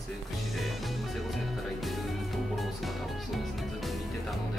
整福祉で整骨院で働いてるところ姿をそうですねずっと見てたので、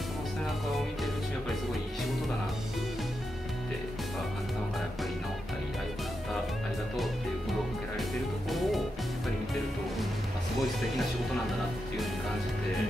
その背中を見てるうちにやっぱりすごいいい仕事だなってやっぱ患者様からやっぱり治ったりあ良くなったありがとうっていうことをかけられてるところをやっぱり見てると、あ、すごい素敵な仕事なんだなっていうふうに感じて。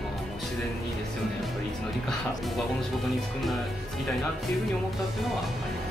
まあ、もう自然にですよね、やっぱりいつの日か僕はこの仕事に就くんな就きたいなっていうふうに思ったっていうのはあります。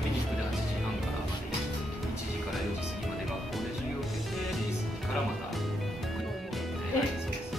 中にクリックで8時半からまで1時から4時過ぎまで学校で授業を受けて、4時過ぎからまたはい、そうです。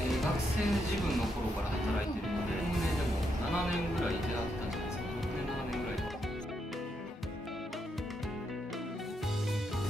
えー学生自分の頃から働いてるので、おおむねでも7年ぐらい出会ったんじゃないですか、6年、7年ぐらいは。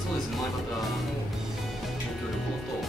そうですね、前方のご協力と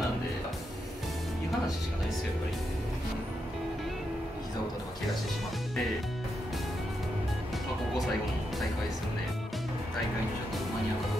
なバカなんで、いい話しかないですよ、やっぱり。膝を例えば怪我してしまって、まあ、高校最後の大会ですよね。大会にちょっと間に合うかどうか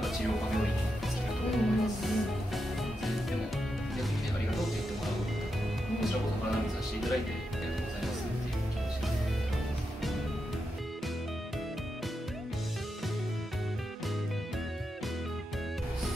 それはやっぱ治療科病院に尽きると思います。でも、逆にね、ありがとうって言ってもらう。こちらこそ体見させていただいて、ありがとうございますっていう気持ちで。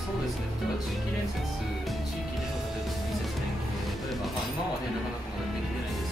そうですね、例えば地域連接、地域での例えば密接連携、例えば、まあ、今はね、なかなかまだできてない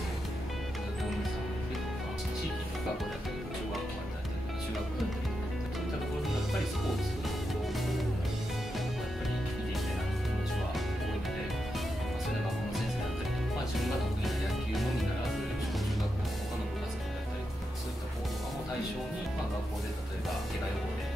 対象に、まあ、学校で例えば怪我予防で、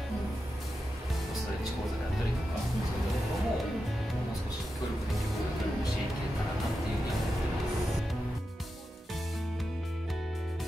ストレッチ講座であったりとか、そういったところももう少し協力できる方法を教えていけたらなっていうふうに思ってま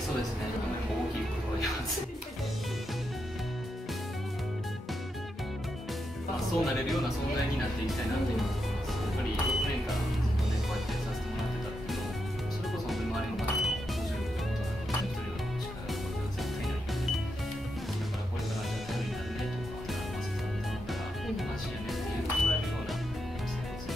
す。そうですね、画面も大きいことは言います。まあ、そうなれるような存在になっていきたいなと思います。やっぱり6年間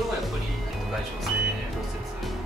それはやっぱり外傷性骨折、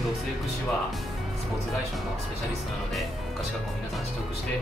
さん、柔道整復師はスポーツ会社のスペシャリストなので、国家資格を皆さん取得して、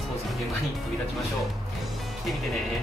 スポーツの現場に飛び立ちましょう。来てみてね